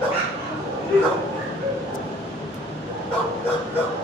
No, no, no, no.